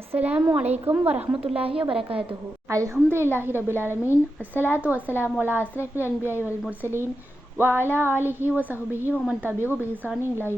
அஸ்ஸலாமு அலைக்கும் வரமத்துல்லாஹி வரஹ்மத்துல்லாஹி அலஹமது இல்லாஹி ரபில் அலமீன் அஸ்ஸலாத்து வஸ்ஸலாமு வலா அஸ்ரஃபில் அன்பியாய் வல் முர்சலீன் வாலா அலா ஆலிஹி வ சஹ்பிஹி வ மன் தபியு பிஹிசானி இலா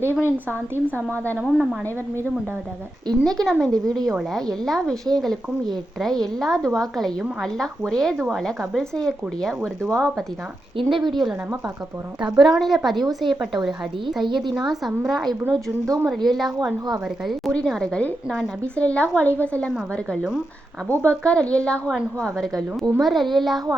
இறைவனின் சாந்தியும் சமாதானமும் நம் அனைவர் மீதும் உண்டாவதாக. இன்னைக்கு நம்ம இந்த வீடியோவில் எல்லா விஷயங்களுக்கும் ஏற்ற எல்லா துவாக்களையும் அல்லாஹ் ஒரே துவால கபில் செய்யக்கூடிய ஒரு துவாவை பற்றி தான் இந்த வீடியோவில் நம்ம பார்க்க போகிறோம் தபுரானில பதிவு செய்யப்பட்ட ஒரு ஹதி சையதினா சம்ரா இப்னு ஜுந்தூம் ரலியல்லாஹு அன்ஹு அவர்கள் கூறினார்கள் நான் நபி ஸல்லல்லாஹு அலைஹி அவர்களும் அபூபக்கர் ரலியல்லாஹு அன்ஹு அவர்களும் உமர் ரலியல்லாஹு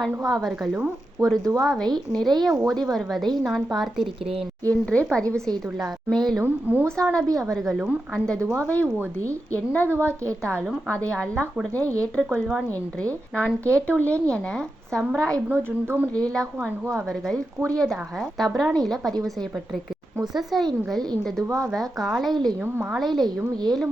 அன்ஹு அவர்களும் ஒரு துவாவை நிறைய ஓதி வருவதை நான் பார்த்திருக்கிறேன் என்று பதிவு செய்துள்ளார். மேலும் மூசா நபி அவர்களும் அந்த துவாவை ஓதி என்ன துவா கேட்டாலும் அதை அல்லாஹ் உடனே ஏற்றுக்கொள்வான் என்று நான் கேட்டுள்ளேன் என சம்ரா இப்னு ஜுந்தூம் லீலாஹு அன்ஹு அவர்கள் கூறியதாக தப்ரானில பதிவு செய்யப்பட்டிருக்கு. முசசரின்கள் இந்த துவாவை காலையிலையும் மாலையிலையும் ஏழு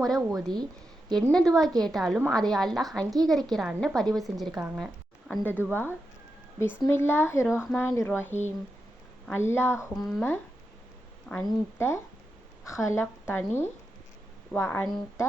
முறை ஓதி என்ன துவா கேட்டாலும் அதை அல்லாஹ் அங்கீகரிக்கிறான்னு பதிவு செஞ்சிருக்காங்க. அந்த துவா பிஸ்மில்லாஹி ரஹ்மான் ரஹீம் அல்லாஹும்ம அந்த ஹலக்தனி வ அந்த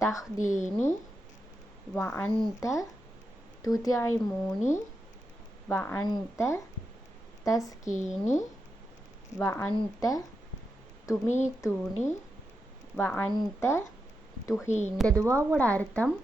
தஹ்தீனி வ அந்த துதியாய்மூனி வ அந்த தஸ்கீனி வ அன்த துமீதூனி வ அந்த துஹீன். இந்த துவாவோட அர்த்தம்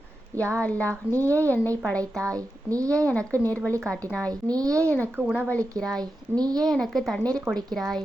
யா அல்லாஹ் நீயே என்னை படைத்தாய். நீயே எனக்கு நேர்வழி காட்டினாய். நீயே எனக்கு உணவளிக்கிறாய். நீயே எனக்கு தண்ணீர் கொடுக்கிறாய்.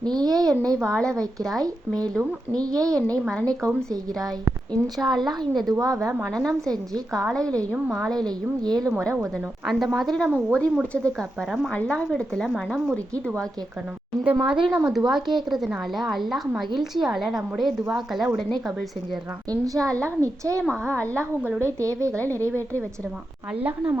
நீயே என்னை வாழ வைக்கிறாய். மேலும் நீயே என்னை மரணிக்கவும் செய்கிறாய். இன்ஷா அல்லாஹ் இந்த துவாவை மனநம் செஞ்சு காலையிலையும் மாலையிலையும் ஏழு முறை ஓதணும். அந்த மாதிரி நம்ம ஓதி முடிச்சதுக்கு அப்புறம் அல்லாஹ்விடத்துல மனம் முருகி துவா கேட்கணும். இந்த மாதிரி நம்ம துவா கேட்கறதுனால அல்லாஹ் மகிழ்ச்சியால நம்முடைய துவாக்களை உடனே கபில் செஞ்சிடறான் இன்ஷா அல்லாஹ் நிச்சயமாக அல்லாஹ் உங்களுடைய தேவைகளை நிறைவேற்றி வச்சிருவான். அல்லாஹ் நம்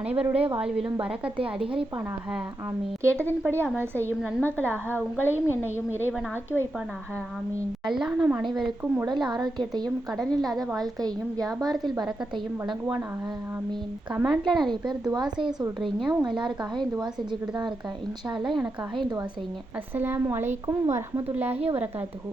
அனைவருடைய வாழ்விலும் பரக்கத்தை அதிகரிப்பானாக. ஆமீன். கேட்டதின்படி அமல் செய்யும் நன்மக்களாக உங்களையும் என்னையும் இறைவன் ஆக்கி வைப்பானாக. ஆமீன். அல்லாஹ் நம் அனைவருக்கும் உடல் ஆரோக்கியத்தையும் கடனில்லாத வாழ்க்கையும் வியாபாரத்தில் பரக்கத்தையும் வழங்குவானாக. ஆமீன். கமெண்ட்ல நிறைய பேர் துவா செய்ய சொல்றீங்க. உங்க எல்லாருக்காக இந்த துவா செஞ்சுக்கிட்டு தான் இருக்கேன். இன்ஷா அல்லாஹ் எனக்காக இந்த துவா செய்யுங்க. அஸ்ஸலாமு அலைக்கும் வரமத்துல்லாஹி வபரகாத்துஹு.